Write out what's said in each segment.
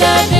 love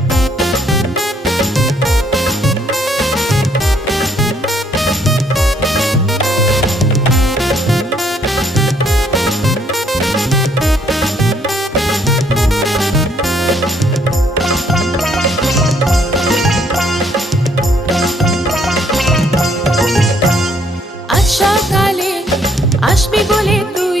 বলে তুই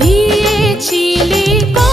দিয়েছিলি কো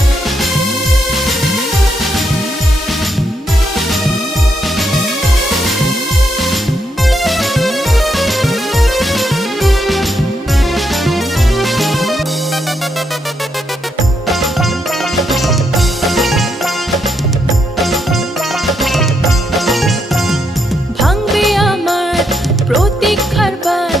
প্রতীক্ষার বাদ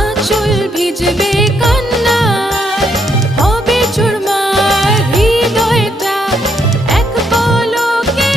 আঁচল ভিজবে কান্নায়, হবে চুরমার হৃদয়টা এক পলকে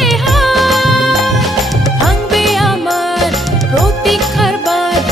ভাঙবে আমার প্রতীক্ষার বাদ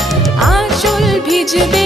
আঁচল ভিজবে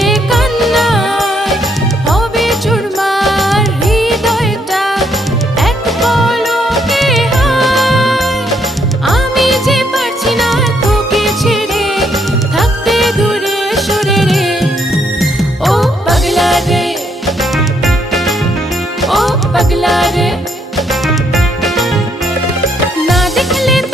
পাগলা রে